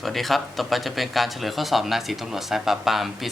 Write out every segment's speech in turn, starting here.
สวัสดีครับ ต่อไปจะเป็นการเฉลยข้อสอบนายสีตำรวจสายปราบปรามปี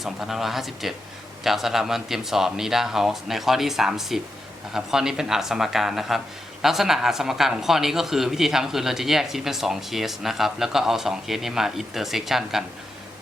2557 จากสถาบันเตรียมสอบนีด้าเฮาส์ในข้อที่ 30 นะครับ ข้อนี้เป็นอาจสมการนะครับ ลักษณะอาจสมการของข้อนี้ก็คือวิธีทำคือเราจะแยกคิดเป็น 2 เคสนะครับ แล้วก็เอา 2 เคสนี้มาอินเตอร์เซ็กชันกัน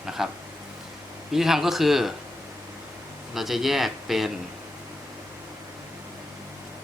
นะครับ วิธีทำก็คือ เราจะแยกเป็น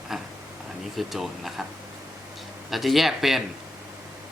อะอันนี้คือโจทย์นะครับ เราจะแยกเป็น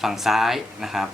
ฝั่งซ้ายนะครับ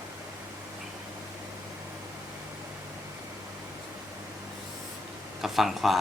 กับฝั่งขวา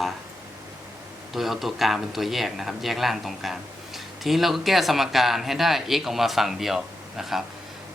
โดยเอาตัวกลางเป็นตัวแยกนะครับ แยกล่างตรงกลาง ทีนี้เราก็แก้สมการให้ได้ x ออกมาฝั่งเดียวนะครับ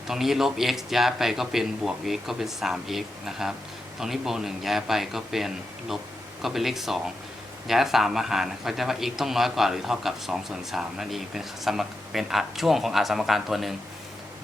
ตรงนี้ลบ x ย้ายไปก็เป็นบวก x ก็เป็น 3x นะครับ ตรงนี้บวก1ย้ายไปก็เป็นลบก็เป็นเลข 2 ย้าย 3 มาหารนะก็จะว่า x ต้องน้อยกว่าหรือเท่ากับ2ส่วน3นั่นเองเป็นสมเป็นอัดช่วงของอัดสมการตัวหนึ่ง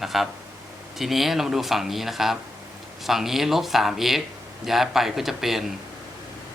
นะครับ ทีนี้เรามาดูฝั่งนี้นะครับ ฝั่งนี้ลบ 3x ย้ายไปก็จะเป็น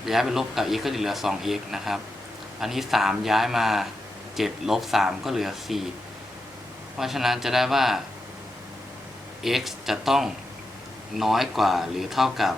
ย้ายไปลบกับ x ก็จะเหลือ 2x นะครับ อันนี้ 3 ย้ายมา 7 ลบ 3 ก็เหลือ 4 เพราะฉะนั้นจะได้ว่า x จะต้องน้อยกว่าหรือเท่ากับ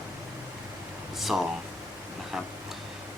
2 นะครับ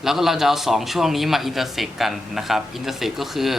แล้วก็เราจะเอา 2 ช่วงนี้มาอินเตอร์เซกกันนะครับ อินเตอร์เซกก็คือ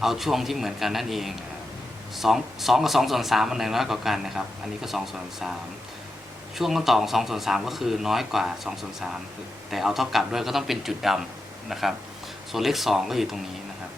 เอาช่วงที่เหมือนกันนั่นเองสองสองกับ2ส่วน3มันไหนน้อยกว่ากันนะครับ อันนี้ก็2ส่วน3 ช่วงต้นต่อของ2ส่วน3ก็คือน้อยกว่า2ส่วน3แต่เอาเท่ากับด้วยก็ต้องเป็นจุดดำนะครับ ส่วนเลข 2 ก็อยู่ตรงนี้นะครับ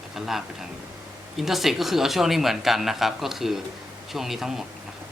แล้วก็ลากไปทางนี้อินเตอร์เซ็กก็คือเอาช่วงนี้เหมือนกันนะครับ ก็คือช่วงนี้ทั้งหมดนะครับ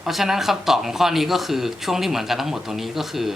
เพราะฉะนั้นคำตอบของข้อนี้ก็คือช่วงที่เหมือนกันทั้งหมดตรงนี้ก็คือ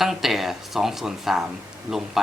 ตั้งแต่2ส่วน3ลงไป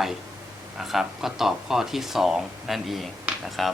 นะครับ ก็ตอบข้อที่ 2 นั่นเองนะครับ